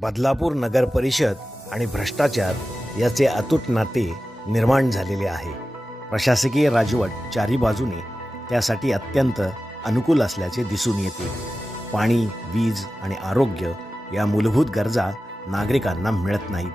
बदलापूर नगर परिषद आणि भ्रष्टाचार याचे अतूट नाते निर्माण झालेले आहे. प्रशासकीय राजवट चारी बाजूने त्यासाठी अत्यंत अनुकूल असल्याचे दिसून येते. पाणी वीज आणि आरोग्य या मूलभूत गरजा नागरिकांना मिळत नाहीत.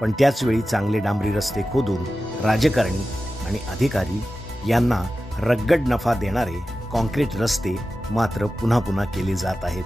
पण त्याचवेळी चांगले डांबरी रस्ते खोदून राजकारणी आणि अधिकारी यांना रग्गड नफा देणारे कॉन्क्रीट रस्ते मात्र पुन्हा पुन्हा केले जात आहेत.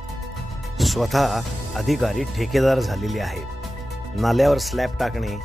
स्वतः अधिकारी ठेकेदार झालेले आहेत. नाल्यावर स्लॅब टाकणे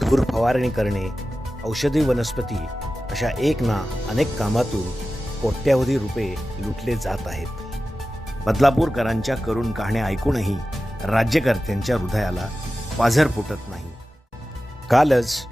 धूर फवारणी करणे औषधी वनस्पती अशा एक ना अनेक कामातून कोट्यावधी रुपये लुटले जात आहेत. बदलापूरकरांच्या करून कहाण्या ऐकूनही राज्यकर्त्यांच्या हृदयाला पाझर फुटत नाही. कालच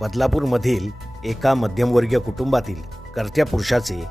बदलापूरमधील एका मध्यमवर्गीय कुटुंबातील कर्त्या पुरुषाचे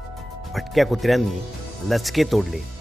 भटक्या कुत्र्यांनी लचके तोडले.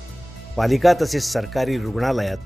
पालिका तसेच सरकारी रुग्णालयात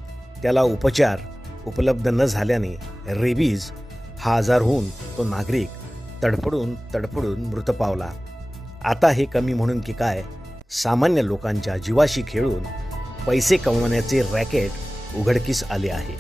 त्याला उपचार उपलब्ध न झाल्याने रेबीज हा आजार होऊन तो नागरिक तडफडून तडफडून मृत पावला. आता हे कमी म्हणून की काय सामान्य लोकांच्या जीवाशी खेळून पैसे कमवण्याचे रॅकेट उघडकीस आले आहे.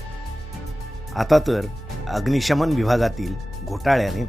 आता तर अग्निशमन विभागातील घोटाळ्याने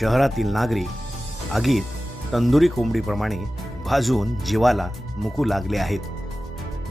शहरातील नागरिक आगीत तंदुरी कोंबडीप्रमाणे भाजून जीवाला मुकू लागले आहेत.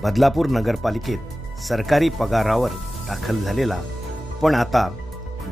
बदलापूर नगरपालिकेत सरकारी पगारावर दाखल झालेला पण आता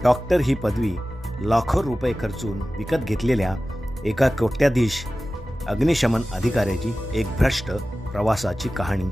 डॉक्टर ही पदवी लाखो रुपये खर्चून विकत घेतलेल्या एका कोट्याधीश अग्निशमन अधिकाऱ्याची एक भ्रष्ट प्रवासाची कहाणी.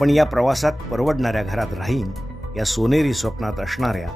पण या प्रवासात परवडणाऱ्या घरात राहीन या सोनेरी स्वप्नात असणाऱ्या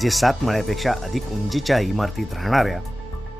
जे सात मळ्यापेक्षा अधिक उंचीच्या इमारतीत राहणाऱ्या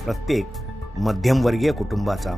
प्रत्येक मध्यमवर्गीय कुटुंबाचा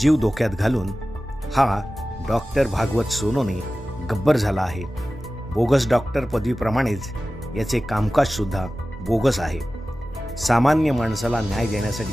जीव धोक्यात घालून हा डॉक्टर भागवत सोनोने गब्बर झाला आहे. बोगस डॉक्टर पदवीप्रमाणेच याचे कामकाजसुद्धा बोगस आहे. सामान्य माणसाला न्याय देण्यासाठी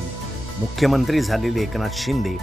मुख्यमंत्री झालेले एकनाथ शिंदे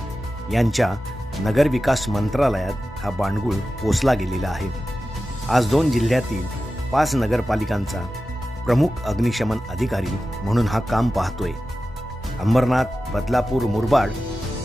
यांच्या नगरविकास मंत्रालयात हा बांडगुळ पोचला गेलेला आहे. आज दोन जिल्ह्यातील पाच नगरपालिकांचा प्रमुख अग्निशमन अधिकारी म्हणून हा काम पाहतोय. अंबरनाथ बदलापूर मुरबाड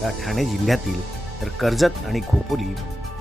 या ठाणे जिल्ह्यातील तर कर्जत आणि खोपोली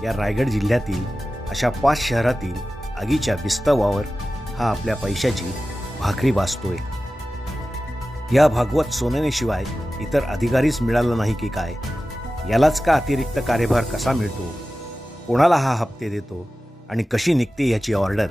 या रायगड जिल्ह्यातील अशा पाच शहरातील आगीच्या विस्तवावर हा आपल्या पैशाची भाकरी वाचतोय. या भागवत सोननेशिवाय इतर अधिकारीच मिळाला नाही की काय? यालाच का अतिरिक्त कार्यभार कसा मिळतो? कोणाला हा हप्ते देतो? आणि कशी निघते याची ऑर्डर?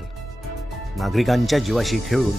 नागरिकांच्या जीवाशी खेळून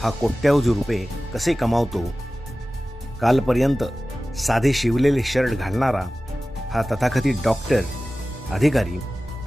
हा कोट्यावधी रुपये कसे कमावतो? कालपर्यंत साधे शिवलेले शर्ट घालणारा हा तथाकथित डॉक्टर अधिकारी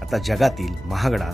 आता जगातील महागडा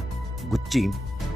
गुच्ची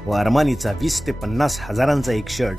व अरमानीचा वीस ते पन्नास हजारांचा एक शर्ट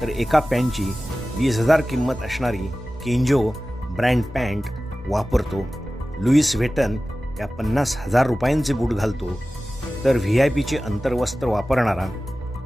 तर एका पॅन्टची वीस हजार किंमत असणारी केंजो ब्रँड पॅन्ट वापरतो. लुईस व्हेटन या पन्नास हजार रुपयांचे बूट घालतो. तर व्ही आय पीचे अंतर्वस्त्र वापरणारा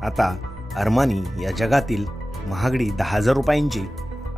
आता अरमानी या जगातील महागडी दहा हजार रुपयांची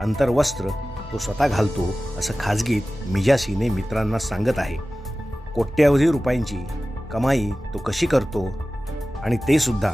अंतर्वस्त्र तो स्वतः घालतो असं खाजगीत मिजासीने मित्रांना सांगत आहे. कोट्यावधी रुपयांची कमाई तो कशी करतो आणि ते सुद्धा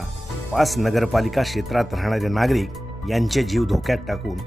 पाच नगरपालिका क्षेत्रात राहणारे नागरिक यांचे जीव धोक्यात टाकून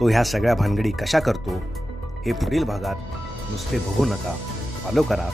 तो ह्या सगळ्या भानगडी कशा करतो हे पुढील भागात नुसते बघू नका फॉलो करा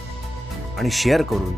आणि शेअर करून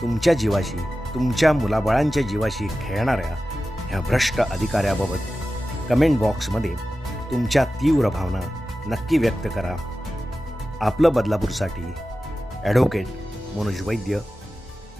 तुमच्या जीवाशी तुमच्या मुलाबाळांच्या जीवाशी खेळणाऱ्या ह्या भ्रष्ट अधिकाऱ्याबाबत कमेंट बॉक्समध्ये तुमच्या तीव्र भावना नक्की व्यक्त करा. आपलं बदलापूरसाठी ॲडव्होकेट मनोज वैद्य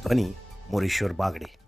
ध्वनी मोरेश्वर बागडे.